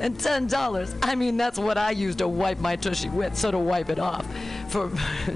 And $10, I mean, that's what I use to wipe my tushy with, so to wipe it off. For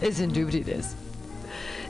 it's indubitious.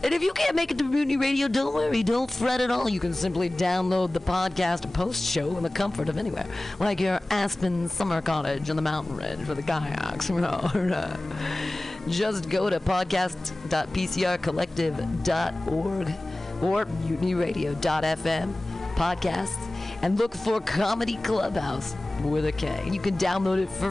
And if you can't make it to Mutiny Radio, don't worry, don't fret at all. You can simply download the podcast post show in the comfort of anywhere, like your Aspen summer cottage on the mountain ridge with the kayaks. Just go to podcast.pcrcollective.org or mutinyradio.fm podcasts and look for Comedy Clubhouse with a K. You can download it for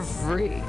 free.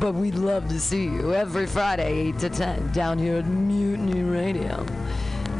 But we'd love to see you every Friday, 8 to 10, down here at Mutiny Radio.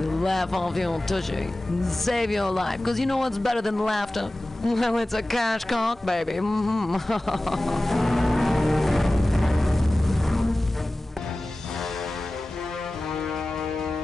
Laugh off your tushy and save your life. Because you know what's better than laughter? Well, it's a cash cock, baby.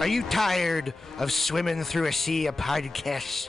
Are you tired of swimming through a sea of podcasts?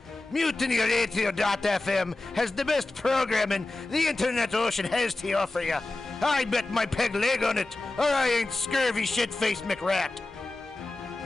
MutinyRadio.fm has the best programming the internet ocean has to offer you. I bet my peg leg on it, or I ain't scurvy shit faced McRat.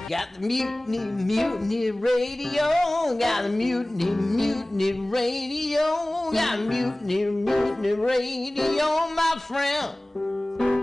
Got the mutiny, mutiny radio. Got the mutiny, mutiny radio. Got the mutiny, mutiny radio, my friend.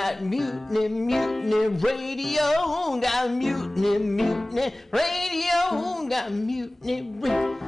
Got mutiny, mutiny radio. Got mutiny, mutiny radio. Got mutiny ra-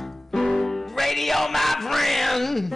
radio, my friend.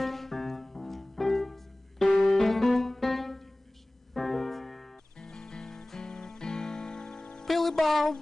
Billy Bob,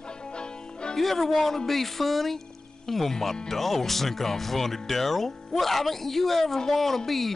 you ever want to be funny? Well, my dogs think I'm funny, Daryl. Well, I mean, you ever want to be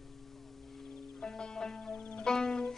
Four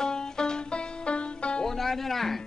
ninety nine.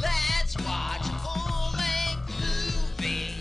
Let's watch a full-length movie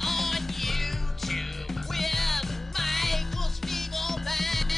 on YouTube with Michael Spiegelman.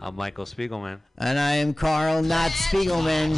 I'm Michael Spiegelman. And I am Carl, not Spiegelman.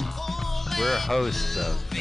We're hosts of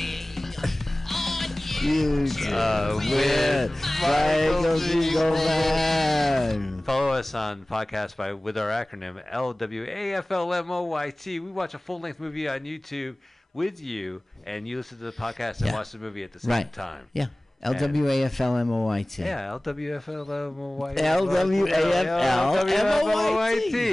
YouTube Uh, with Michael Spiegelman. Follow us on podcast by with our acronym LWAFLMOYT. We watch a full length movie on YouTube with you, and you listen to the podcast and Yeah. watch the movie at the same Right. time. Yeah. L W A F L M O Y T. Yeah, LWFL LWAFL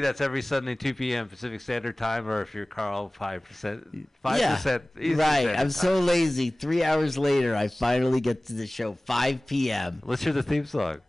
That's every Sunday, 2 p.m. Pacific Standard Time, or if you're Carl, 5%. 5% Yeah, Eastern right. Standard I'm so lazy. Three hours later, I finally get to the show. 5 p.m. Let's hear the theme song.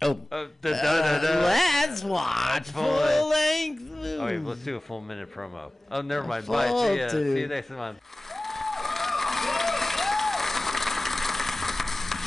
Oh, Uh, da, da, uh, da, da. let's watch Full full length. Oh, wait, let's do a full minute promo. Oh, never mind. Full Bye. See ya. See you next month.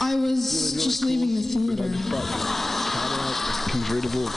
I was just leaving the theater. Cadillac convertible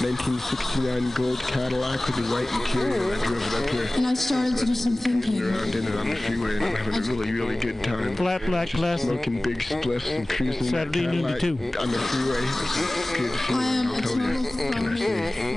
1969 gold Cadillac with the white interior. I drove it up here. And I started to do some thinking. Around in it on the freeway and I'm having a really, really good time. Flat black glass. Smoking big spliffs and cruising in that Saturday, noon to Cadillac two. on the freeway. It's good I feeling, am I'll a tell total you. Can I say?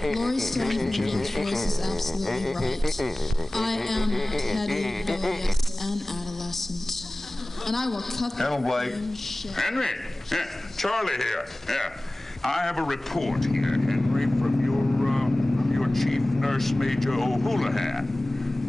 fraud. Laurie Stone's voice is absolutely right. I am petty, rebellious, and adolescent. And I will cut the Hello, Blake. fucking. Henry, yeah, Charlie here. Yeah, I have a report here, Henry, from your uh, from your chief nurse, Major O'Houlihan.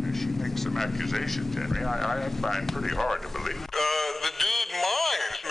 Uh, She makes some accusations, Henry. I, I find pretty hard to believe. Uh, the dude minds,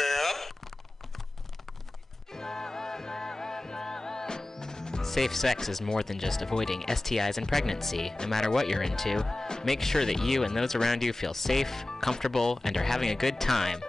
man. Safe sex is more than just avoiding STIs and pregnancy, no matter what you're into. Make sure that you and those around you feel safe, comfortable, and are having a good time.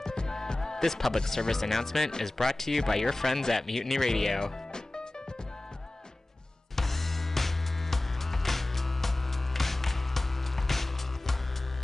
This public service announcement is brought to you by your friends at Mutiny Radio.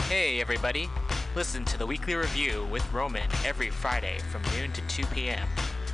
Hey everybody, listen to the weekly review with Roman every Friday from noon to 2 p.m.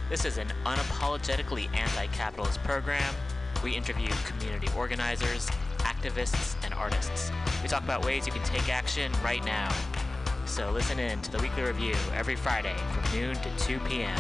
This is an unapologetically anti capitalist program. We interview community organizers, activists, and artists. We talk about ways you can take action right now. So listen in to the weekly review every Friday from noon to 2 p.m.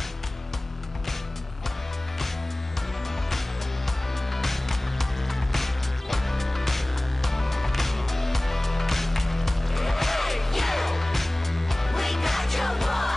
LSD,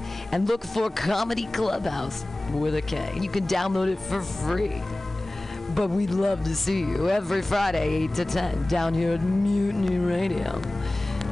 and look for Comedy Clubhouse with a K. You can download it for free. But we'd love to see you every Friday, 8 to 10, down here at Mutiny Radio.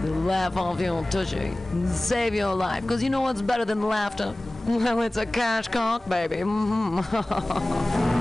Laugh off your tushy and save your life. Because you know what's better than laughter? Well, it's a cash cock, baby.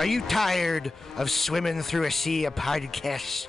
Are you tired of swimming through a sea of podcasts?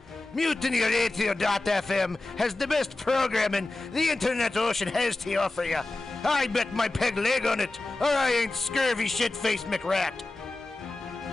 MutinyRadio.fm has the best programming the internet ocean has to offer you. I bet my peg leg on it, or I ain't scurvy shit-faced McRat.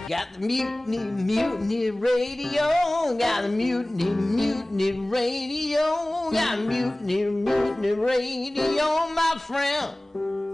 Got the mutiny, mutiny radio. Got the mutiny, mutiny radio. Got the mutiny, mutiny radio, my friend.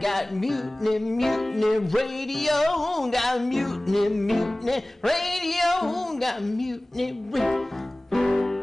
Got mutiny, mutiny radio. Got mutiny, mutiny radio. Got mutiny ra-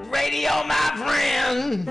radio, my friend.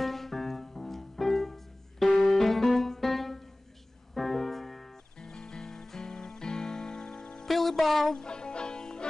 Billy Bob,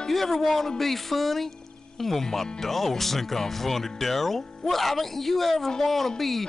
you ever want to be funny? Well, my dogs think I'm funny, Daryl. Well, I mean, you ever want to be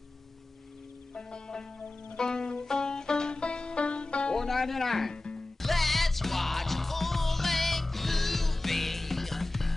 Four ninety nine. Let's watch a full-length movie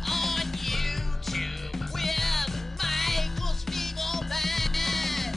on YouTube with Michael Spiegelman.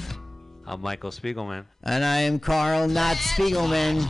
I'm Michael Spiegelman. And I am Carl, not Spiegelman.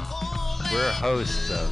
We're hosts of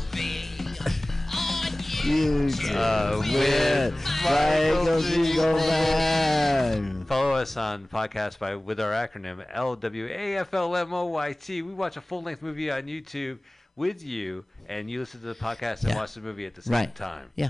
You uh, with Michael Spiegelman. us on podcast by with our acronym LWAFLMOYT. We watch a full length movie on YouTube with you, and you listen to the podcast and Yeah. watch the movie at the same Right. time. Yeah.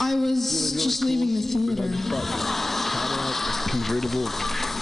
I was just leaving the theater. Cadillac convertible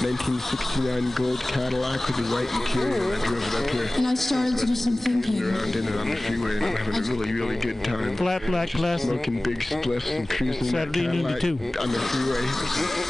1969 gold Cadillac with the white interior. I drove it up here. And I started to do some thinking. Around in it on the freeway and I'm having a really, really good time. Flat black plastic. Smoking big spliffs and cruising that Saturday noon to Cadillac two. on the freeway.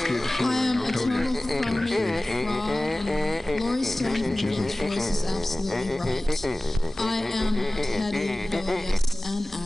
Good I feeling, am I'll a tell you. total phony, fraud, and Laurie Stone's voice is absolutely right. I am petty, bilious, and adolescent.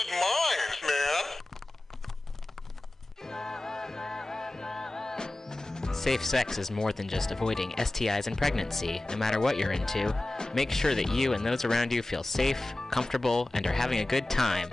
Safe sex is more than just avoiding STIs and pregnancy, no matter what you're into. Make sure that you and those around you feel safe, comfortable, and are having a good time.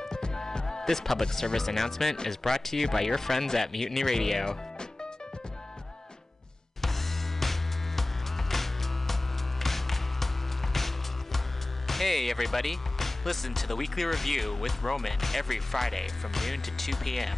This public service announcement is brought to you by your friends at Mutiny Radio. Hey, everybody. Listen to the weekly review with Roman every Friday from noon to 2 p.m.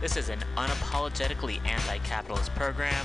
This is an unapologetically anti capitalist program.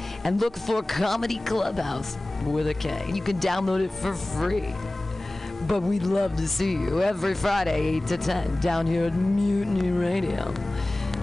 and look for Comedy Clubhouse with a K. You can download it for free. But we'd love to see you every Friday, 8 to 10, down here at Mutiny Radio.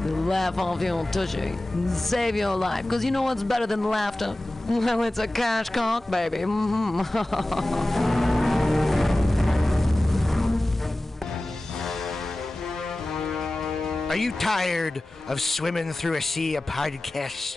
To laugh off your tushy and save your life. Because you know what's better than laughter? Well, it's a cash cock, baby. Mhm. Are you tired of swimming through a sea of podcasts?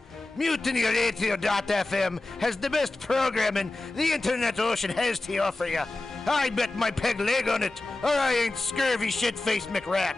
MutinyRadio.fm has the best programming the internet ocean has to offer you. I bet my peg leg on it, or I ain't scurvy shit-faced McRat.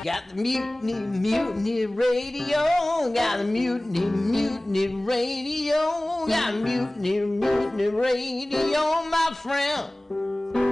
Got the mutiny, mutiny radio. Got the mutiny, mutiny radio. Got the mutiny, mutiny radio, my friend.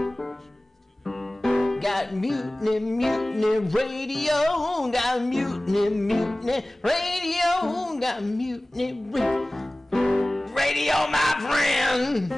Got mutiny, mutiny radio. Got mutiny, mutiny radio. Got mutiny ra- radio, my friend.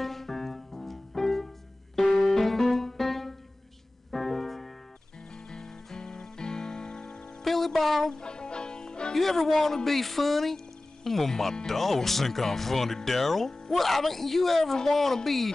Billy Bob, you ever want to be funny? Well, my dogs think I'm funny, Daryl. Well, I mean, you ever want to be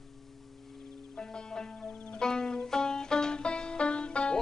Four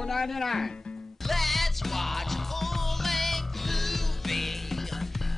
ninety nine. Let's watch full length movie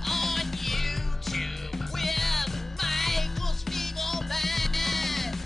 on YouTube with Michael Spiegelman.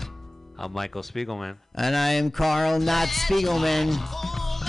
I'm Michael Spiegelman. And I am Carl, not Spiegelman.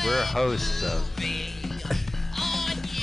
We're hosts of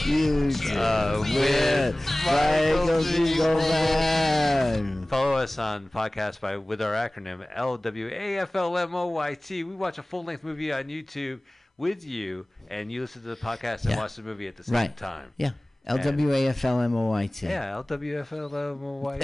You uh, with Michael Spiegelman. Follow us on podcast by with our acronym LWAFLMOYT. We watch a full length movie on YouTube with you, and you listen to the podcast and Yeah. watch the movie at the same Right. time. Yeah. LWAFLMOYT. Yeah, LWFLMOYT.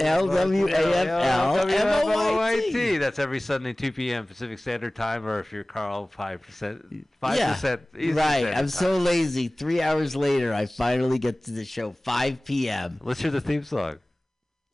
LWAFLMOYT. That's every Sunday, 2 p.m. Pacific Standard Time, or if you're Carl, 5%. 5% Yeah, right. I'm Time. so lazy. Three hours later, I finally get to the show, 5 p.m. Let's hear the theme song.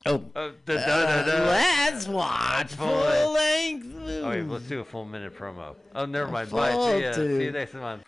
Oh, Uh, da, da, uh, da, da. let's watch full full length. length. Oh, wait, let's do a full minute promo. Oh, never mind. Full Bye. See ya. See you next month.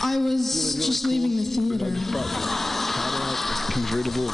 I was just leaving the theater. Cadillac convertible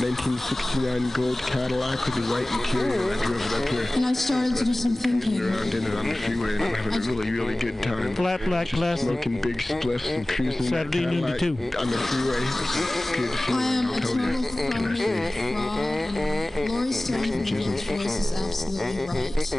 1969 gold Cadillac with the white interior. I drove it up here. And I started to do some thinking. Around in it on the freeway and I'm having a really, really good time. Flat black Just classic. Smoking big spliffs and cruising that Saturday noon to two. on the freeway. It was good I am feeling, a I'll tell total you. phony fraud. Laurie Stone's voice is absolutely right.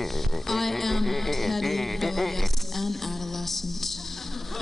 I am petty, rebellious, and adolescent.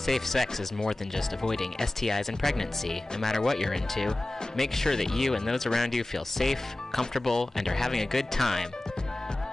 Safe sex is more than just avoiding STIs and pregnancy, no matter what you're into. Make sure that you and those around you feel safe, comfortable, and are having a good time.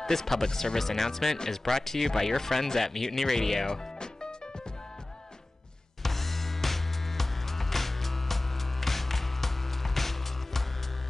This public service announcement is brought to you by your friends at Mutiny Radio.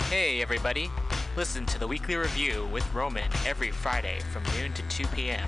Hey everybody! Listen to the weekly review with Roman every Friday from noon to 2 p.m.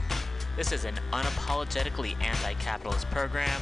This is an unapologetically anti capitalist program.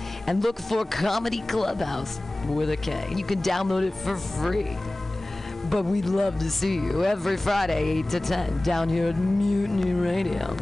and look for Comedy Clubhouse with a K. You can download it for free. But we'd love to see you every Friday, 8 to 10, down here at Mutiny Radio.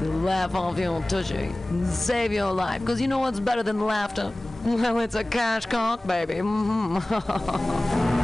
Laugh off your tushy and save your life. Because you know what's better than laughter? Well, it's a cash cock, baby.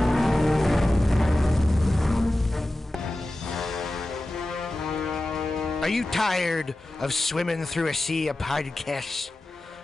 Are you tired of swimming through a sea of podcasts?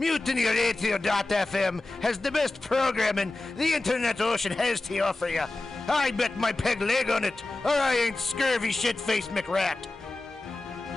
MutinyRadio.fm has the best programming the internet ocean has to offer you. I bet my peg leg on it, or I ain't scurvy shit-faced McRat.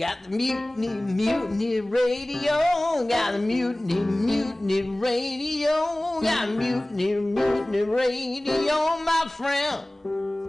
Got the mutiny, mutiny radio. Got the mutiny, mutiny radio. Got the mutiny, mutiny radio, my friend.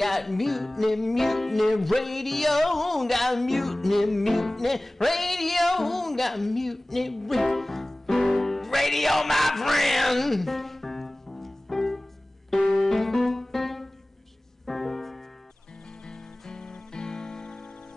Got mutiny, mutiny radio. Got mutiny, mutiny radio. Got mutiny ra- radio, my friend.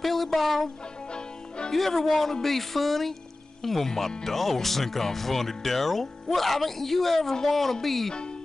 Billy Bob, you ever want to be funny? Well, my dogs think I'm funny, Daryl. Well, I mean, you ever want to be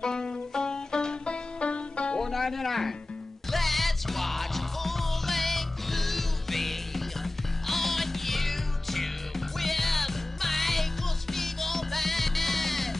Four ninety nine. Let's watch a full-length movie on YouTube with Michael Spiegelman.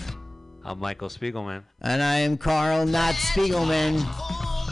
I'm Michael Spiegelman. And I am Carl, not Spiegelman.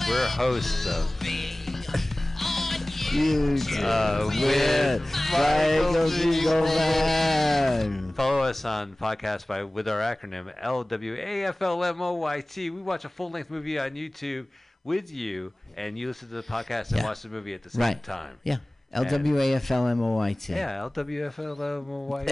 We're hosts of You uh, win. Michael Spiegelman. Follow us on podcast by with our acronym LWAFLMOYT. We watch a full length movie on YouTube with you, and you listen to the podcast and Yeah. watch the movie at the same Right. time. Yeah. LWAFLMOYT. Yeah, LWFLMOYT.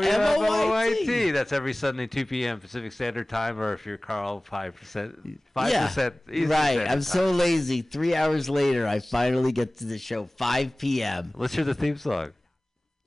LWAFLMOYT. That's every Sunday, 2 p.m. Pacific Standard Time, or if you're Carl, 5%. 5% Yeah, Eastern right. I'm Time. so lazy. Three hours later, I finally get to the show. 5 p.m. Let's hear the theme song.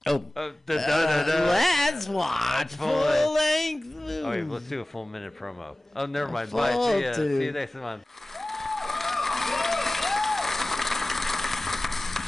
Oh, Uh, da, da, da, da. let's watch Full full length. length. Oh, wait, let's do a full minute promo. Oh, never mind. Full Bye. See ya. See you next month.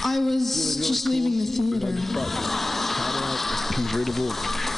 I was just leaving the theater. Convertible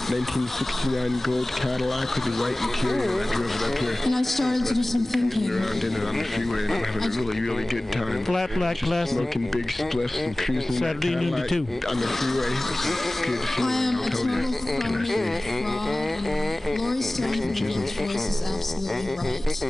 1969 gold Cadillac with the white interior. I drove it up here. And I started to do some thinking. Around in it on the freeway and I'm having a really, really good time. Flat black glass. Smoking big spliffs and cruising that Saturday noon to Cadillac two. on the freeway. It's good I am feeling, a I'll tell total you. Can I say? fraud. Laurie Stone's voice is absolutely right.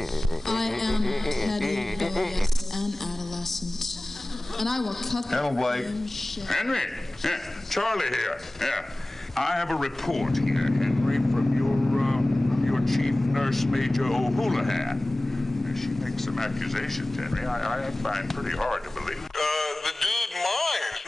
I am petty, rebellious, an adolescent. And I will cut the Hello, Blake. damn shit. Henry, yeah, Charlie here. Yeah, I have a report here, Henry, from your uh, from your chief nurse, Major O'Houlihan. She makes some accusations, Henry. I, I find pretty hard to believe. Uh, the dude minds,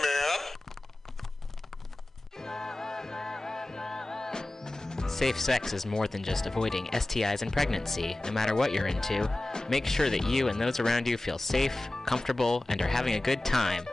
man. Safe sex is more than just avoiding STIs and pregnancy, no matter what you're into. Make sure that you and those around you feel safe, comfortable, and are having a good time.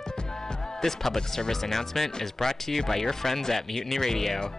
This public service announcement is brought to you by your friends at Mutiny Radio.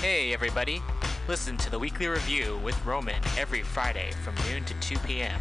Hey, everybody. Listen to the weekly review with Roman every Friday from noon to 2 p.m.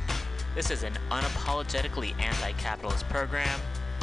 This is an unapologetically anti capitalist program.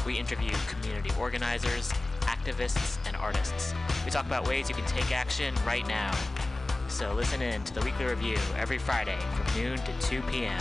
We interview community organizers, activists, and artists. We talk about ways you can take action right now. So listen in to the weekly review every Friday from noon to 2 p.m.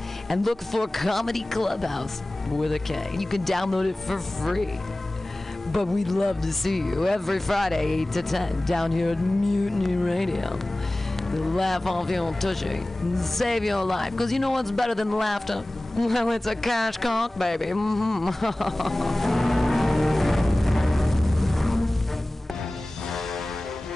and look for Comedy Clubhouse with a K. You can download it for free. But we'd love to see you every Friday, 8 to 10, down here at Mutiny Radio. Laugh off your tushy and save your life. Because you know what's better than laughter? Well, it's a cash cock, baby.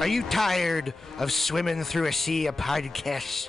Are you tired of swimming through a sea of podcasts?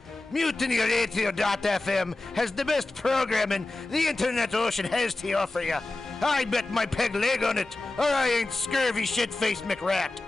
MutinyRadio.fm has the best programming the internet ocean has to offer you. I bet my peg leg on it, or I ain't scurvy shit-faced McRat.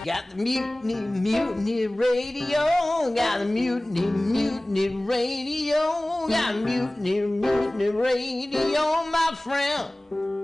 Got the mutiny, mutiny radio. Got the mutiny, mutiny radio. Got the mutiny, mutiny radio, my friend.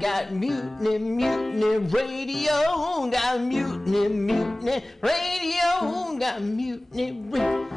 Got mutiny, mutiny radio. Got mutiny, mutiny radio. Got mutiny ra-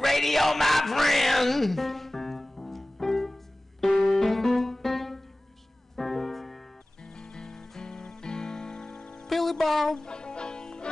radio, my friend. Billy Bob,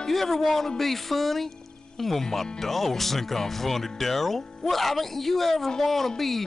you ever want to be funny? Well, my dogs think I'm funny, Daryl. Well, I mean, you ever want to be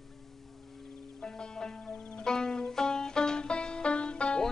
Four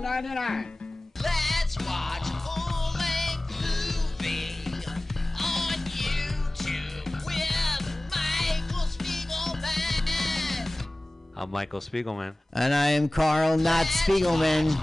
ninety nine. Let's watch a full-length movie on YouTube with Michael Spiegelman. I'm Michael Spiegelman. And I am Carl, not Spiegelman.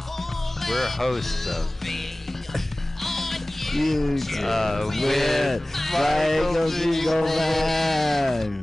We're hosts of You uh, with Michael.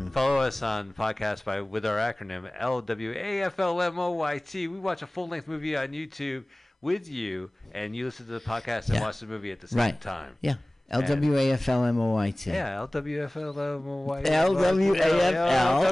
Follow us on podcast by with our acronym LWAFLMOYT. We watch a full length movie on YouTube with you, and you listen to the podcast and Yeah. watch the movie at the same Right. time. Yeah. LWAFLMOYT. Yeah, LWFLMOYT.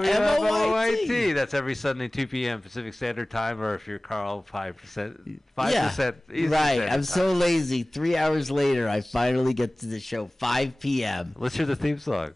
LWAFLMOYT. That's every Sunday, 2 p.m. Pacific Standard Time, or if you're Carl, 5%. 5% Yeah, Eastern right. Standard I'm so lazy. Three hours later, I finally get to the show. 5 p.m. Let's hear the theme song.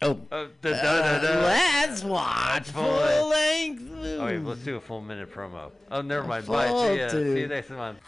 Oh. Uh, da, da, da, da. let's watch Full full length. length. Oh, wait, let's do a full minute promo. Oh, never mind. Bye. See ya. See you next month.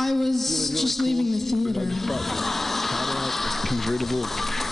I was just leaving the theater. Cadillac convertible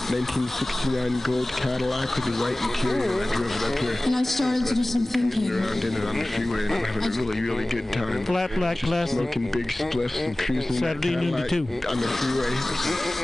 1969 gold Cadillac with the white interior. I drove it up here. And I started to do some thinking. Around in it on the freeway and I'm having a really, really good time. Flat black glass. Smoking big spliffs and cruising in that Saturday, noon to Cadillac two. on the freeway.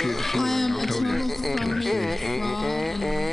Good I feeling, am I'll a tell total you. phony, Can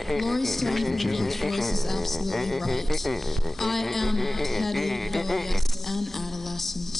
fraud. Laurie Stone's voice is absolutely right. I am petty, rebellious, and adolescent.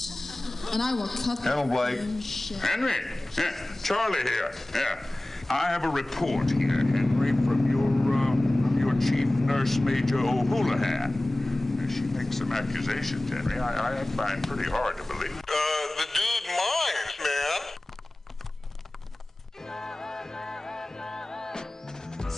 And I will cut the Hello, Blake. shit. Henry, yeah, Charlie here. Yeah, I have a report here, Henry, from your uh, from your chief nurse, Major O'Houlihan. She makes some accusations, Henry. I, I find pretty hard to believe. Uh,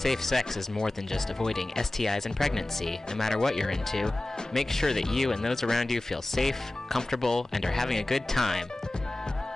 Safe sex is more than just avoiding STIs and pregnancy, no matter what you're into. Make sure that you and those around you feel safe, comfortable, and are having a good time.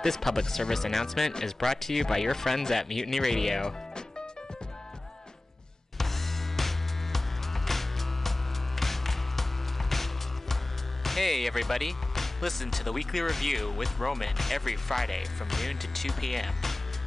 This public service announcement is brought to you by your friends at Mutiny Radio. Hey everybody, listen to the weekly review with Roman every Friday from noon to 2 p.m.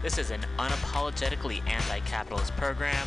This is an unapologetically anti capitalist program.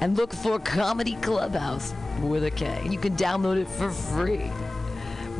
and look for Comedy Clubhouse with a K. You can download it for free.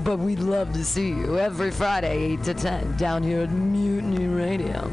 But we'd love to see you every Friday, 8 to 10, down here at Mutiny Radio.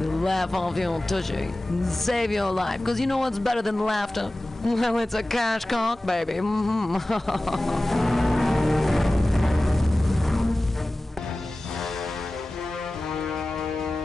Laugh off your tushy and save your life. Because you know what's better than laughter? Well, it's a cash cock, baby.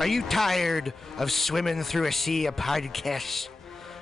Are you tired of swimming through a sea of podcasts?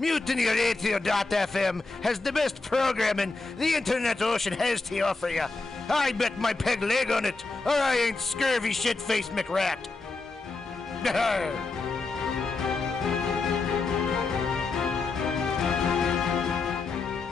MutinyRadio.fm has the best programming the internet ocean has to offer you. I bet my peg leg on it, or I ain't scurvy shit-faced McRat.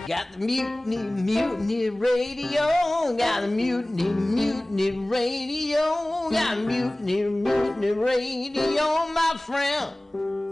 Got the mutiny, mutiny radio. Got the mutiny, mutiny radio. Got the mutiny, mutiny radio, my friend.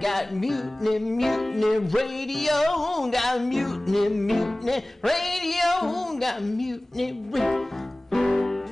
Got mutiny, mutiny radio. Got mutiny, mutiny radio. Got mutiny ra-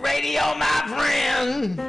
radio, my friend.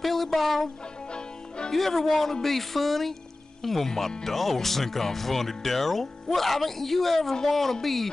Billy Bob, you ever want to be funny? Well, my dogs think I'm funny, Daryl. Well, I mean, you ever want to be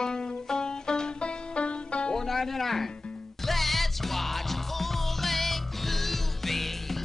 Four ninety nine. Let's watch a full-length movie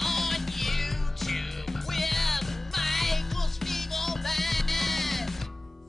on YouTube with Michael Spiegelman.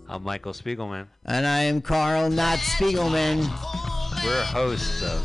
I'm Michael Spiegelman. And I am Carl, not Spiegelman. We're hosts of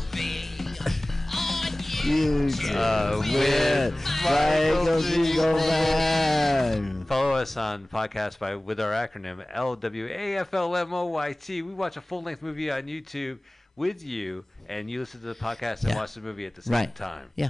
Uh, with with Michael Spiegelman. Follow us on podcast by with our acronym LWAFLMOYT. We watch a full length movie on YouTube with you, and you listen to the podcast and Yeah. watch the movie at the same Right. time. Yeah.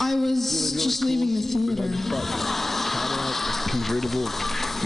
I was just leaving the theater. Cadillac convertible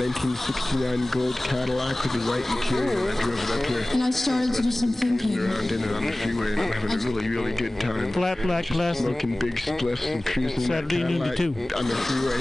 1969 gold Cadillac with the white interior. I drove it up here. And I started to do some thinking. Around in it on the freeway and I'm having a really, really good time. Flat black classic. Smoking big spliffs and cruising that Saturday noon to Cadillac two. on the freeway.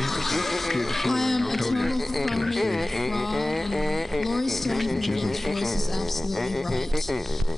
Good I feeling, am I'll a tell you. total phony fraud, and Laurie Stone's voice is absolutely right.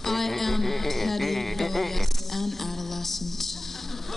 I am petty, rebellious, and adolescent.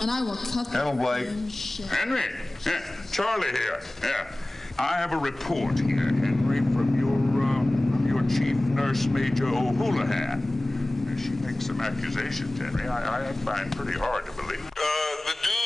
And I will cut the Hello, Blake. shit. Henry, yeah, Charlie here. Yeah, I have a report here, Henry, from your uh, from your chief nurse, Major O'Houlihan. She makes some accusations, Henry. I, I find pretty hard to believe. Uh, the dude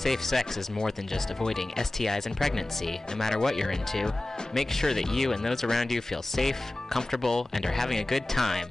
Safe sex is more than just avoiding STIs and pregnancy, no matter what you're into. Make sure that you and those around you feel safe, comfortable, and are having a good time.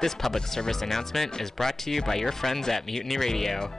This public service announcement is brought to you by your friends at Mutiny Radio.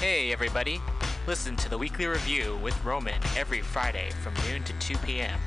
Hey everybody! Listen to the weekly review with Roman every Friday from noon to 2 p.m.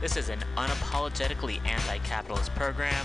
This is an unapologetically anti capitalist program.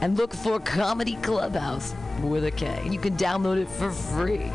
and look for Comedy Clubhouse with a K. You can download it for free.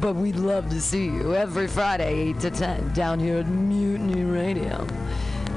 But we'd love to see you every Friday, 8 to 10, down here at Mutiny Radio.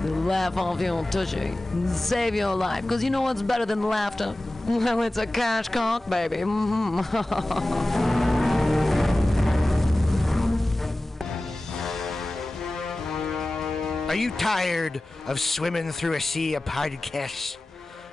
To laugh off your tushy and save your life. Because you know what's better than laughter? Well, it's a cash cock, baby. Mhm. Are you tired of swimming through a sea of podcasts?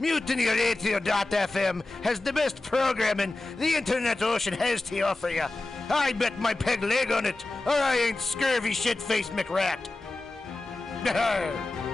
MutinyRadio.fm has the best programming the internet ocean has to offer you. I bet my peg leg on it, or I ain't scurvy shit-faced McRat.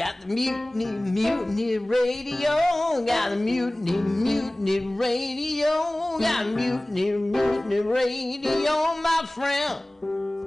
Got the mutiny, mutiny radio. Got the mutiny, mutiny radio. Got the mutiny, mutiny radio, my friend.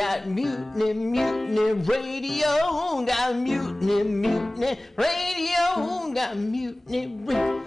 Got mutiny, mutiny radio. Got mutiny, mutiny radio. Got mutiny ra-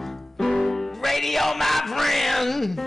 radio, my friend.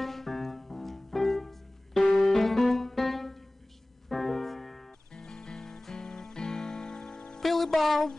Billy Bob,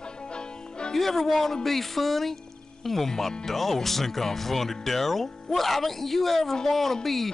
you ever want to be funny? Well, my dogs think I'm funny, Daryl. Well, I mean, you ever want to be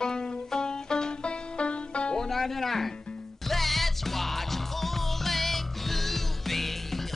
Four ninety nine. Let's watch full-length movie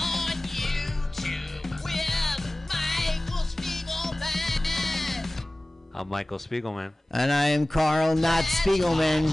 on YouTube with Michael Spiegelman. I'm Michael Spiegelman. And I am Carl, not Spiegelman.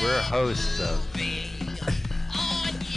We're hosts of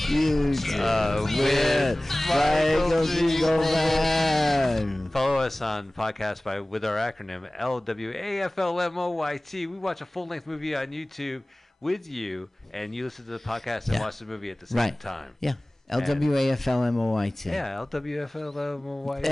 You uh, with Michael Spiegelman. Follow us on podcast by with our acronym LWAFLMOYT. We watch a full length movie on YouTube with you, and you listen to the podcast and Yeah. watch the movie at the same Right. time. Yeah. LWAFLMOYT. Yeah, LWFLMOYT.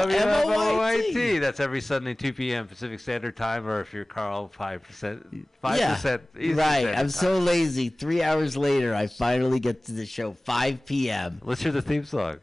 LWAFLMOYT. That's every Sunday, 2 p.m. Pacific Standard Time, or if you're Carl, 5%. 5% Yeah, right. I'm Time. so lazy. Three hours later, I finally get to the show, 5 p.m. Let's hear the theme song.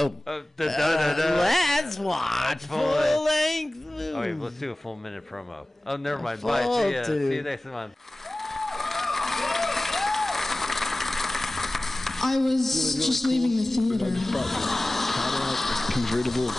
Oh, Uh, da, da, uh, da, da. let's watch full full length. length. Oh, wait, let's do a full minute promo. Oh, never mind. Bye. Full See ya. See you next month. I was just leaving the theater. Cadillac convertible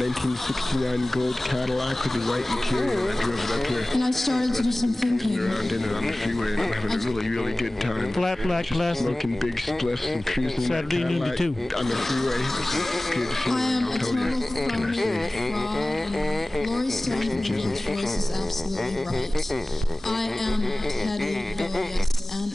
1969 gold Cadillac with the white interior. I drove it up here. And I started to do some thinking. Around in it on the freeway and I'm having a really, really good time. Flat black Just classic. Smoking big spliffs and cruising Saturday noon to Cadillac two. on the freeway. It's good I am feeling, a I'll tell total you. phony fraud. Laurie Stone's voice is absolutely right. I am petty, bilious, and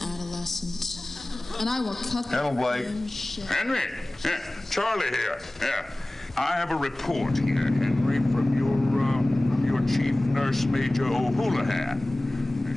adolescent. And I will cut the Hello, Blake. shit. Henry, yeah, Charlie here. Yeah, I have a report here, Henry, from your uh, from your chief nurse major O'Houlihan.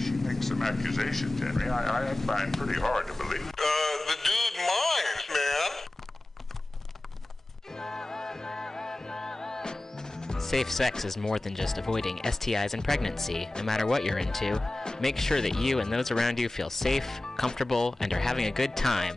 She makes some accusations, Henry. I, I find pretty hard to believe. Uh, the dude minds, man. Safe sex is more than just avoiding STIs and pregnancy, no matter what you're into. Make sure that you and those around you feel safe, comfortable, and are having a good time.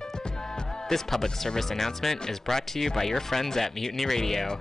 This public service announcement is brought to you by your friends at Mutiny Radio.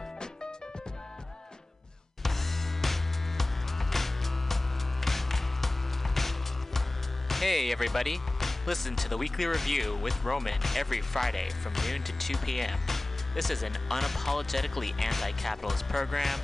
Hey everybody! Listen to the weekly review with Roman every Friday from noon to 2 p.m. This is an unapologetically anti capitalist program.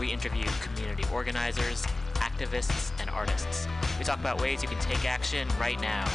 We interview community organizers, activists, and artists. We talk about ways you can take action right now.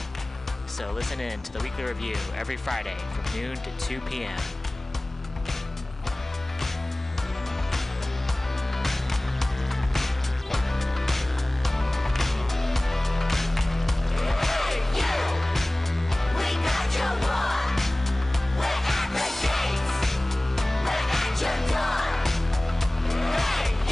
So listen in to the weekly review every Friday from noon to 2 p.m.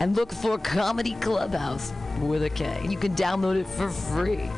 and look for Comedy Clubhouse with a K. You can download it for free.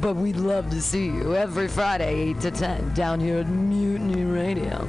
But we'd love to see you every Friday, 8 to 10, down here at Mutiny Radio.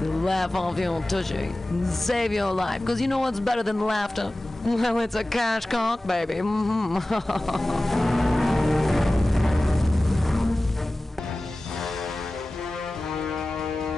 Laugh off your tushy and save your life. Because you know what's better than laughter? Well, it's a cash cock, baby.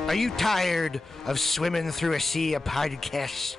Are you tired of swimming through a sea of podcasts?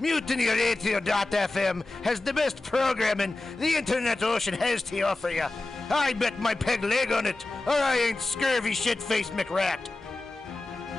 MutinyRadio.fm has the best programming the internet ocean has to offer you. I bet my peg leg on it, or I ain't scurvy shit-faced McRat.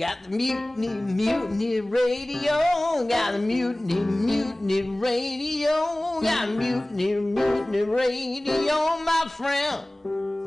Got the mutiny, mutiny radio. Got the mutiny, mutiny radio. Got the mutiny, mutiny radio, my friend.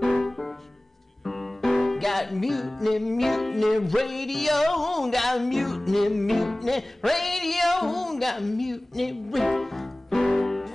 Got mutiny, mutiny radio. Got mutiny, mutiny radio. Got mutiny ra-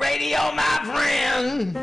radio, my friend.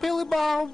Billy Bob,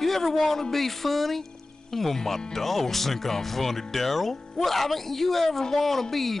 you ever want to be funny? Well, my dogs think I'm funny, Daryl. Well, I mean, you ever want to be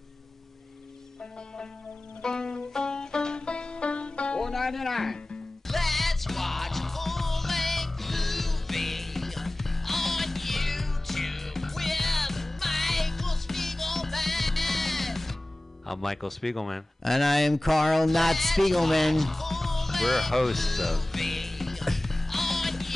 Four ninety nine. Let's watch full length movie on YouTube with Michael Spiegelman. I'm Michael Spiegelman. And I am Carl, not Spiegelman. We're hosts of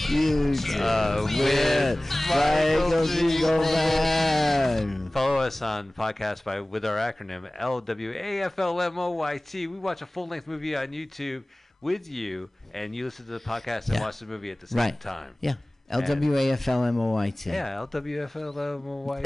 Uh, with Michael Spiegelman. Follow us on podcast by with our acronym LWAFLMOYT. We watch a full length movie on YouTube with you, and you listen to the podcast and Yeah. watch the movie at the same Right. time. Yeah. LWAFLMOYT. Yeah, LWFLMOYT.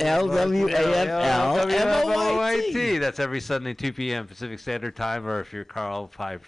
LWAFLMOYT. That's every Sunday, 2 p.m. Pacific Standard Time, or if you're Carl, 5%.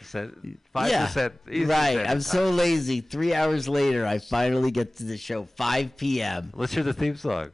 5% Yeah, Eastern right. I'm Time. so lazy. Three hours later, I finally get to the show. 5 p.m. Let's hear the theme song.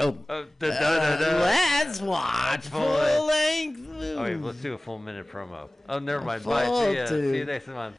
Oh, Uh, da, da, da, da. let's watch Full full length. length. Oh, let's do a full minute promo. Oh, never mind. Bye. See ya. See you next month.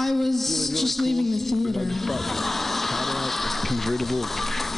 I was just leaving the theater. Cadillac convertible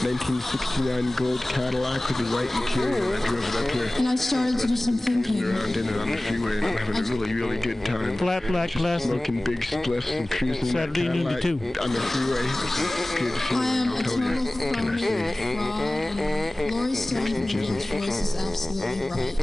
1969 gold Cadillac with the white interior. I drove it up here. And I started to do some thinking. Around in it on the freeway and I'm having a really, really good time. Flat black glasses. Smoking big spliffs and cruising that Saturday noon to Cadillac two. on the freeway. It's good I am feeling, a I'll tell total you. Can I say? fraud. Laurie Stone's voice is absolutely right.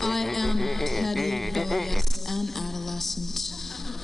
I am petty, rebellious, and adolescent.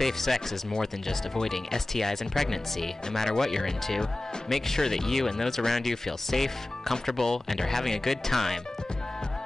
Safe sex is more than just avoiding STIs and pregnancy, no matter what you're into. Make sure that you and those around you feel safe, comfortable, and are having a good time.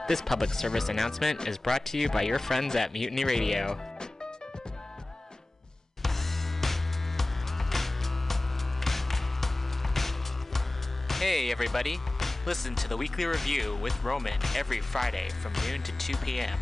This public service announcement is brought to you by your friends at Mutiny Radio. Hey, everybody. Listen to the weekly review with Roman every Friday from noon to 2 p.m.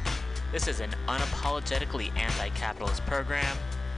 This is an unapologetically anti capitalist program.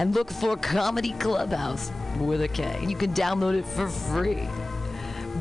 and look for Comedy Clubhouse with a K. You can download it for free.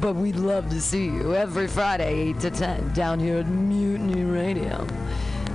But we'd love to see you every Friday, 8 to 10, down here at Mutiny Radio.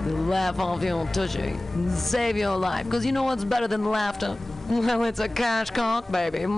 Laugh off your tushy and save your life. Because you know what's better than laughter? Well, it's a cash cock, baby.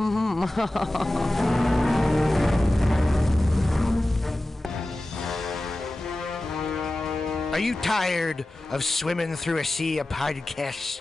Are you tired of swimming through a sea of podcasts?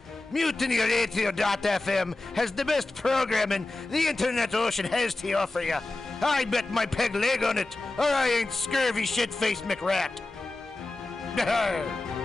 MutinyRadio.fm has the best programming the internet ocean has to offer you. I bet my peg leg on it, or I ain't scurvy shit-faced McRat.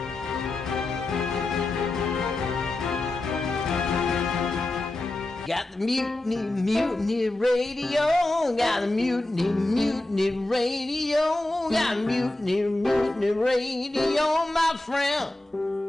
Got the mutiny, mutiny radio. Got the mutiny, mutiny radio. Got the mutiny, mutiny radio, my friend.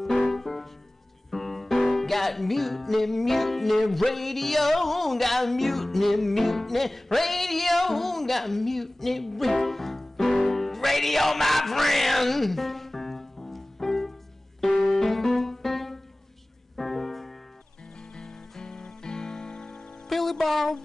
Got mutiny, mutiny radio. Got mutiny, mutiny radio. Got mutiny ra- radio, my friend. Billy Bob,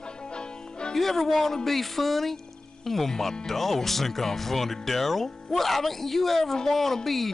you ever want to be funny? Well, my dogs think I'm funny, Daryl. Well, I mean, you ever want to be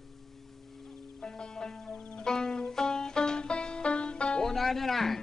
Four ninety nine.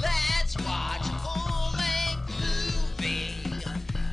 Let's watch a full-length movie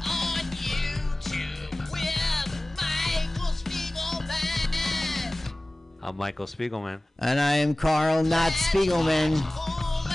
on YouTube with Michael Spiegelman. I'm Michael Spiegelman. And I am Carl, not Spiegelman.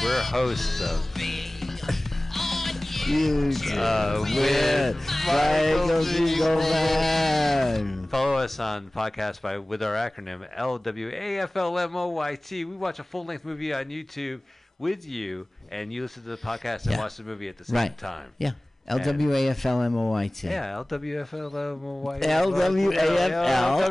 We're hosts of You uh, with Michael Spiegelman. Follow us on podcast by with our acronym LWAFLMOYT. We watch a full length movie on YouTube with you, and you listen to the podcast and Yeah. watch the movie at the same Right. time. Yeah. LWAFLMOYT. Yeah, LWFLMOYT.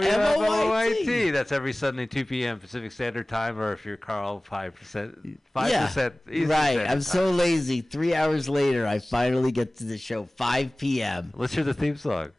LWAFLMOYT. That's every Sunday, 2 p.m. Pacific Standard Time, or if you're Carl, 5%. 5% Yeah, Eastern right. Standard I'm Time. so lazy. Three hours later, I finally get to the show. 5 p.m. Let's hear the theme song.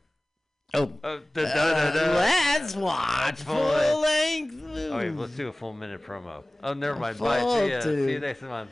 Oh. Uh, da, da, da, da. let's watch Full full length. length. Oh, wait, let's do a full minute promo. Oh, never mind. full Bye. See ya. See you next month.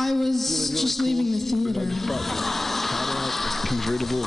I was just leaving the theater. Cadillac convertible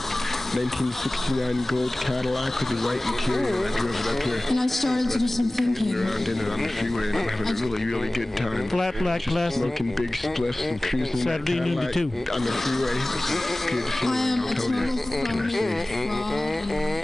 1969 gold Cadillac with the white interior. I drove it up here. And I started to do some thinking. Around in it on the freeway and I'm having a really, really good time. Flat black glass. Smoking big spliffs and cruising in that Saturday, noon to Cadillac two. on the freeway. It's good I feeling, am I'll a tell total you. phony, Can I say?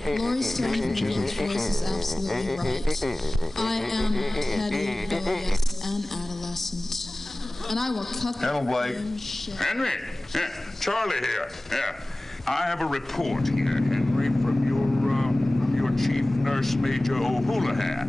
fraud. Laurie Stone's voice is absolutely right. I am petty, rebellious, and adolescent. And I will cut the Hello, Blake. fucking. Henry, yeah, Charlie here. Yeah, I have a report here, Henry, from your uh, from your chief nurse, Major O'Houlihan.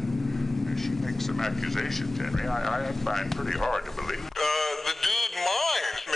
Uh, She makes some accusations, Henry. I, I find pretty hard to believe. Uh, the dude minds,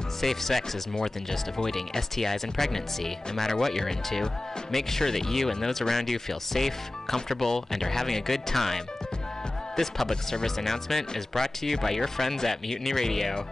man. Safe sex is more than just avoiding STIs and pregnancy, no matter what you're into. Make sure that you and those around you feel safe, comfortable, and are having a good time. This public service announcement is brought to you by your friends at Mutiny Radio.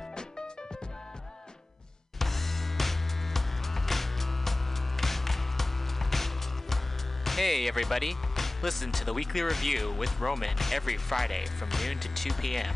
Hey everybody, listen to the weekly review with Roman every Friday from noon to 2 p.m.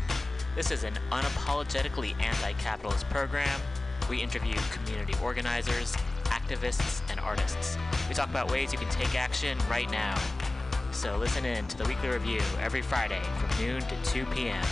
This is an unapologetically anti capitalist program. We interview community organizers, activists, and artists. We talk about ways you can take action right now. So listen in to the weekly review every Friday from noon to 2 p.m.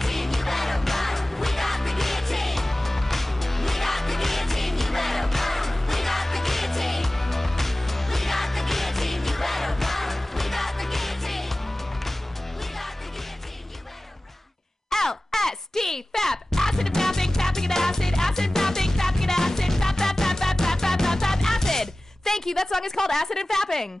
acid, fapping, fapping acid, fap, fap, fap, fap, fap, fap, fap, fap, acid. Thank you. That song is called Acid and Fapping.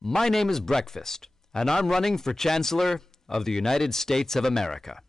My name is Breakfast, and I'm running for Chancellor of the United States of America.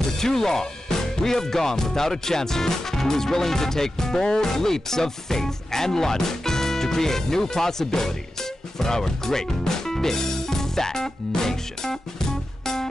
For too long, we have gone without a Chancellor who is willing to take bold leaps of faith and logic to create new possibilities for our great, big, fat nation.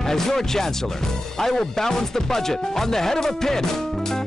As your Chancellor, I will balance the budget on the head of a pin,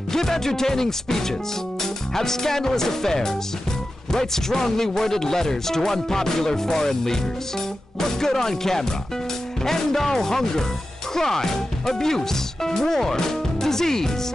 give entertaining speeches, have scandalous affairs, write strongly worded letters to unpopular foreign leaders, look good on camera, end all hunger, crime, abuse, war, disease,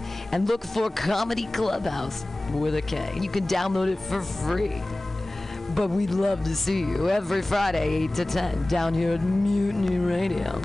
and look for Comedy Clubhouse with a K. You can download it for free. But we'd love to see you every Friday, 8 to 10, down here at Mutiny Radio.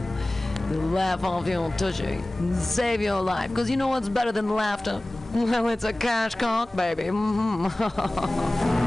To laugh off your tushy and save your life. Because you know what's better than laughter? Well, it's a cash cock, baby.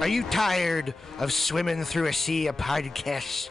Are you tired of swimming through a sea of podcasts?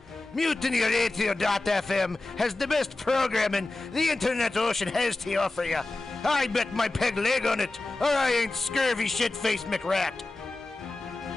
MutinyRadio.fm has the best programming the internet ocean has to offer you. I bet my peg leg on it, or I ain't scurvy shit-faced McRat.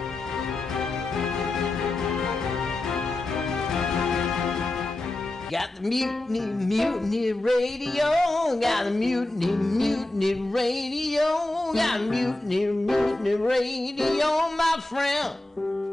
Got the mutiny, mutiny radio. Got the mutiny, mutiny radio. Got the mutiny, mutiny radio, my friend.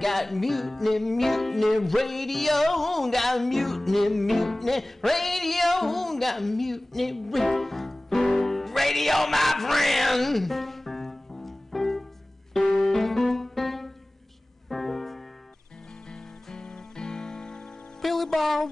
Got mutiny, mutiny radio. Got mutiny, mutiny radio. Got mutiny ra- radio, my friend. Billy Bob,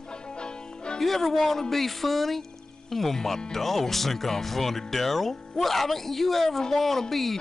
you ever want to be funny? Well, my dogs think I'm funny, Daryl. Well, I mean, you ever want to be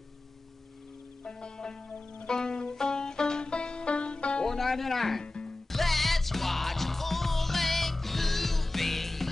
Four ninety nine. Let's watch a full-length movie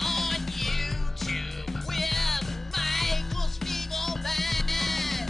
on YouTube with Michael Spiegelman.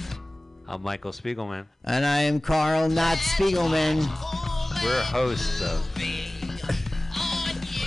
I'm Michael Spiegelman. And I am Carl, not Spiegelman. We're hosts of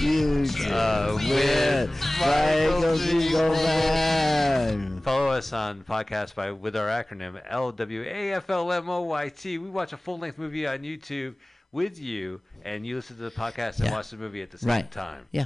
You uh, with with Michael Spiegelman. Follow us on podcast by with our acronym LWAFLMOYT. We watch a full length movie on YouTube with you, and you listen to the podcast and Yeah. watch the movie at the same Right. time. Yeah.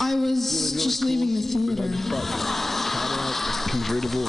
I was just leaving the theater. Cadillac convertible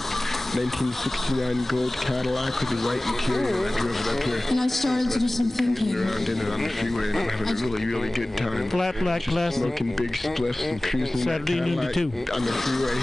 1969 gold Cadillac with the white interior. I drove it up here. And I started to do some thinking. Around in it on the freeway and I'm having a really, really good time. Flat black classic. Smoking big spliffs and cruising Saturday noon to Cadillac two. on the freeway.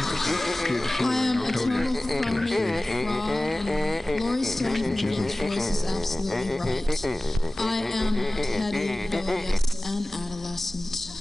Good I feeling, am I'll a tell total you. phony fraud, and Stone's voice is absolutely right. I am petty, rebellious, and adolescent.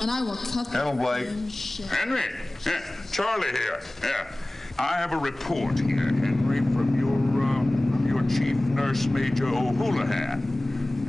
And I will cut the Hello, Blake. shit. Henry, yeah, Charlie here. Yeah, I have a report here, Henry, from your uh, from your chief nurse, Major O'Houlihan.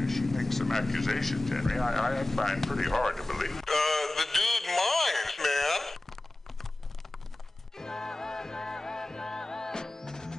She makes some accusations, Henry. I, I find pretty hard to believe. Uh, the dude minds,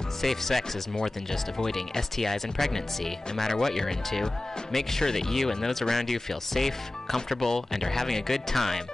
man. Safe sex is more than just avoiding STIs and pregnancy, no matter what you're into. Make sure that you and those around you feel safe, comfortable, and are having a good time.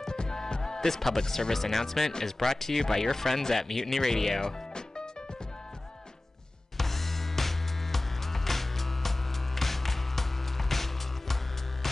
This public service announcement is brought to you by your friends at Mutiny Radio.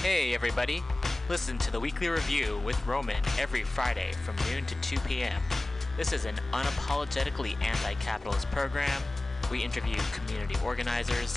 Hey everybody! Listen to the weekly review with Roman every Friday from noon to 2 p.m. This is an unapologetically anti capitalist program. We interview community organizers,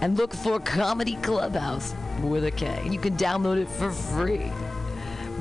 and look for Comedy Clubhouse with a K. You can download it for free.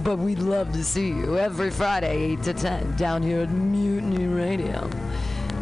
But we'd love to see you every Friday, 8 to 10, down here at Mutiny Radio.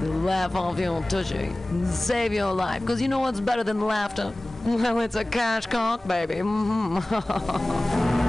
To laugh off your tushy and save your life. Because you know what's better than laughter? Well, it's a cash cock, baby. Mhm.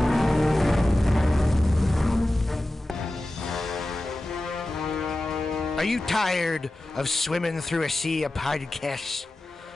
Are you tired of swimming through a sea of podcasts?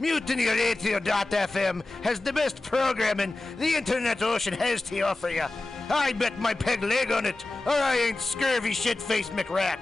MutinyRadio.fm has the best programming the internet ocean has to offer you. I bet my peg leg on it, or I ain't scurvy shit-faced McRat.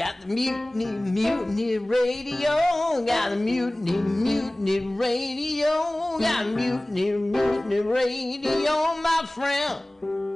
Got the mutiny, mutiny radio. Got the mutiny, mutiny radio. Got the mutiny, mutiny radio, my friend.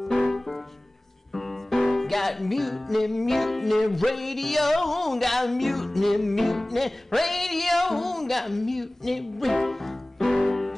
Got mutiny, mutiny radio. Got mutiny, mutiny radio. Got mutiny ra-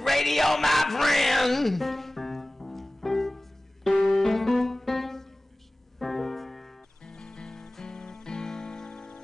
radio, my friend.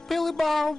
Billy Bob,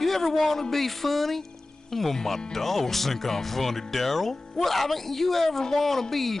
you ever want to be funny? Well, my dogs think I'm funny, Daryl. Well, I mean, you ever want to be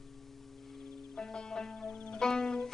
Four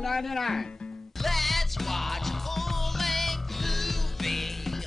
ninety nine. Let's watch full-length movie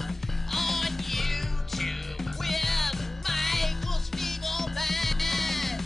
on YouTube with Michael Spiegelman.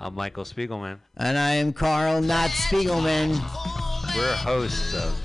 I'm Michael Spiegelman. And I am Carl, not Spiegelman. We're hosts of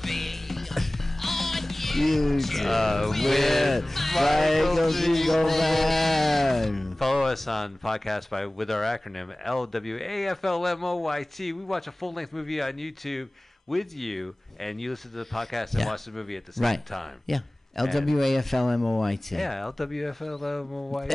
You uh, with Michael Spiegelman. Follow us on podcast by with our acronym LWAFLMOYT. We watch a full length movie on YouTube with you, and you listen to the podcast and Yeah. watch the movie at the same Right. time. Yeah. LWAFLMOYT. Yeah, LWFLMOYT.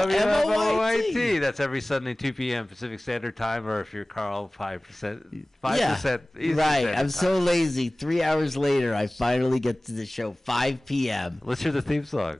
LWAFLMOYT. That's every Sunday, 2 p.m. Pacific Standard Time, or if you're Carl, 5%. 5% Yeah, Eastern right. I'm Time. so lazy. Three hours later, I finally get to the show, 5 p.m. Let's hear the theme song.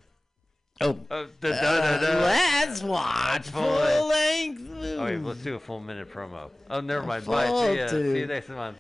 Oh, Uh, da, da, uh, da, da. let's watch Full full length. length. Oh, wait, let's do a full minute promo. Oh, never mind. Bye. See ya. See you next month.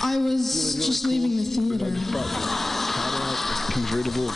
I was just leaving the theater. Cadillac convertible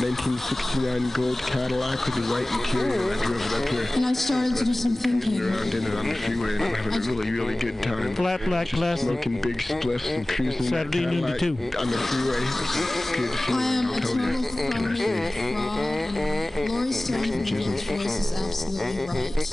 1969 gold Cadillac with the white interior. I drove it up here. And I started to do some thinking. Around in it on the freeway and I'm having a really, really good time. Flat black Just classic. Smoking big spliffs and cruising that Saturday noon to two. on the freeway. It was good I am feeling, a I'll tell total you. phony fraud. Laurie Stone's voice is absolutely right.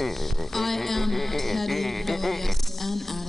I am petty, rebellious, and adolescent.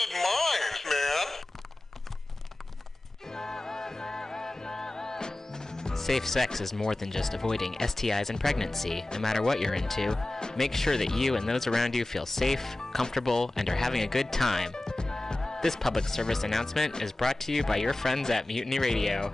Safe sex is more than just avoiding STIs and pregnancy, no matter what you're into. Make sure that you and those around you feel safe, comfortable, and are having a good time. This public service announcement is brought to you by your friends at Mutiny Radio.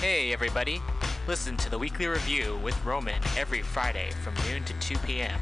Hey everybody! Listen to the weekly review with Roman every Friday from noon to 2 p.m.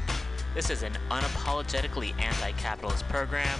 This is an unapologetically anti capitalist program.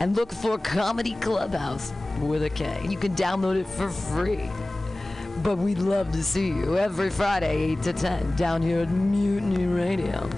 and look for Comedy Clubhouse with a K. You can download it for free. But we'd love to see you every Friday, 8 to 10, down here at Mutiny Radio.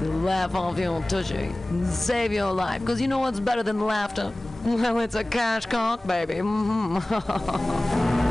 Laugh off your tushy and save your life. Because you know what's better than laughter? Well, it's a cash cock, baby.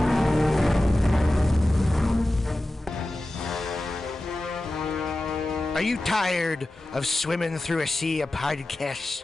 Are you tired of swimming through a sea of podcasts?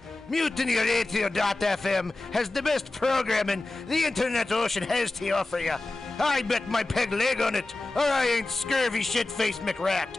MutinyRadio.fm has the best programming the internet ocean has to offer you. I bet my peg leg on it, or I ain't scurvy shit-faced McRat.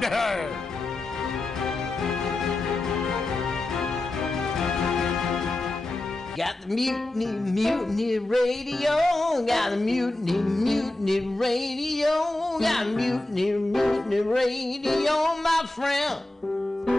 Got the mutiny, mutiny radio. Got the mutiny, mutiny radio. Got the mutiny, mutiny radio, my friend.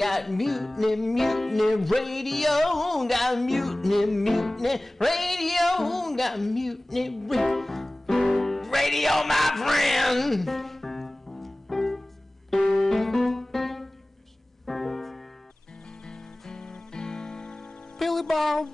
Got mutiny, mutiny radio. Got mutiny, mutiny radio. Got mutiny ra- radio, my friend. Billy Bob,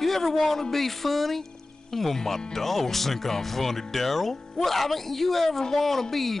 you ever want to be funny? Well, my dogs think I'm funny, Daryl. Well, I mean, you ever want to be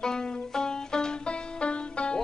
Four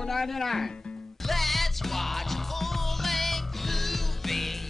ninety nine. Let's watch a full-length movie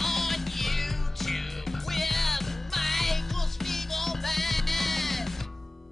on YouTube with Michael Spiegelman.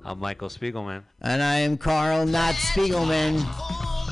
I'm Michael Spiegelman. And I am Carl, not Spiegelman.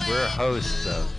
We're hosts of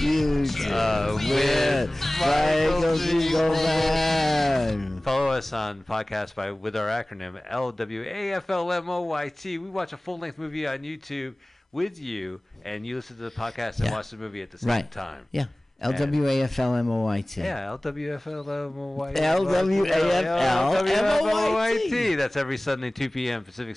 You uh, with Michael Spiegelman. Follow us on podcast by with our acronym LWAFLMOYT. We watch a full length movie on YouTube with you, and you listen to the podcast and Yeah. watch the movie at the same Right. time. Yeah. And- LWAFLMOYT. Yeah, L W F L M O Y T. L W A F L M O Y T. That's every Sunday, 2 p.m. Pacific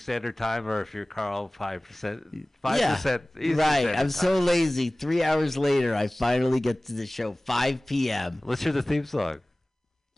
Standard Time, or if you're Carl, 5%. 5% Yeah, Eastern right. I'm Time. so lazy. Three hours later, I finally get to the show. 5 p.m. Let's hear the theme song.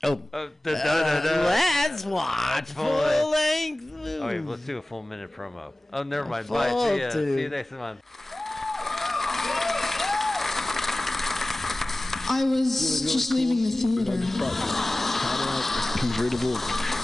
Oh, Uh, da, da, da, da. let's watch Full full length. length. Oh, let's do a full minute promo. Oh, never mind. Bye. See ya. See you next month. I was just leaving the theater. Cadillac convertible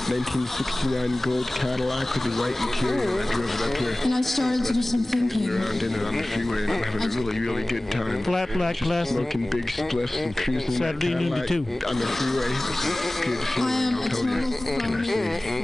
1969 gold Cadillac with the white interior. I drove it up here. And I started to do some thinking. Around in it on the freeway and I'm having a really, really good time. Flat black glass. Smoking big spliffs and cruising that Saturday noon to Cadillac two. on the freeway. It's good I am feeling, a I'll tell total you. Can I say?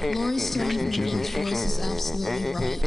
fraud. Laurie Stone's voice is absolutely right.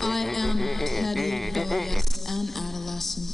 I am petty, rebellious, and adolescent.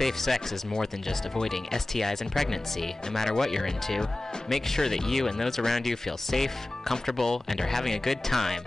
Safe sex is more than just avoiding STIs and pregnancy, no matter what you're into. Make sure that you and those around you feel safe, comfortable, and are having a good time.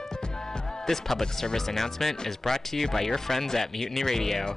This public service announcement is brought to you by your friends at Mutiny Radio.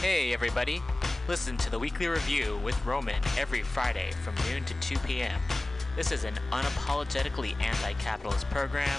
Hey, everybody. Listen to the weekly review with Roman every Friday from noon to 2 p.m. This is an unapologetically anti capitalist program.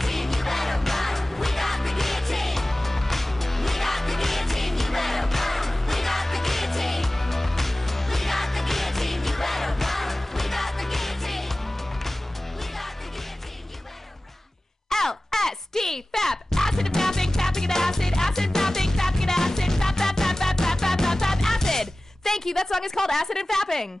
FAP, acid and fapping, fapping and acid, acid and fapping, fapping and acid, fap, fap, fap, fap, fap, fap, fap, fap, acid. Thank you. That song is called Acid and Fapping.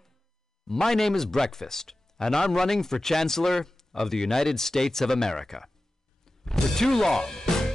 My name is Breakfast, and I'm running for Chancellor of the United States of America. For too long,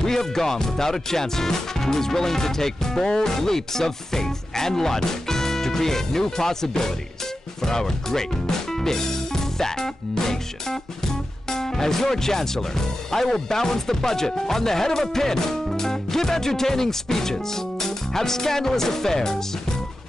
we have gone without a chancellor who is willing to take bold leaps of faith and logic to create new possibilities for our great, big, fat nation. As your chancellor, I will balance the budget on the head of a pin, give entertaining speeches, have scandalous affairs,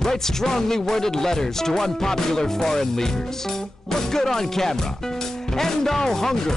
write strongly worded letters to unpopular foreign leaders, look good on camera, end all hunger,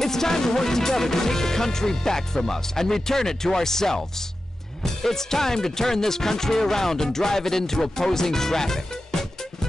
It's time to work together to take the country back from us and return it to ourselves. It's time to turn this country around and drive it into opposing traffic.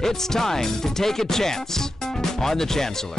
It's time to take a chance on the Chancellor.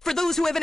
For those who have an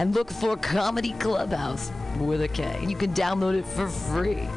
and look for Comedy Clubhouse with a K. You can download it for free.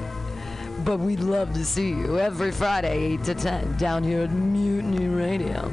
But we'd love to see you every Friday, 8 to 10, down here at Mutiny Radio.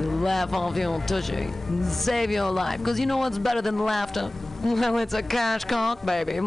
Laugh off your tushy and save your life. Because you know what's better than laughter? Well, it's a cash cock, baby.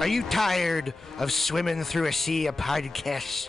Are you tired of swimming through a sea of podcasts?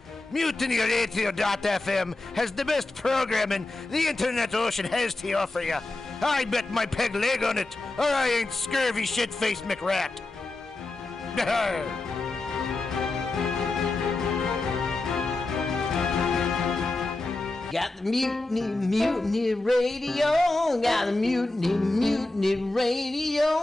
MutinyRadio.fm has the best programming the internet ocean has to offer you. I bet my peg leg on it, or I ain't scurvy shit faced McRat. Got the mutiny, mutiny radio. Got the mutiny, mutiny radio.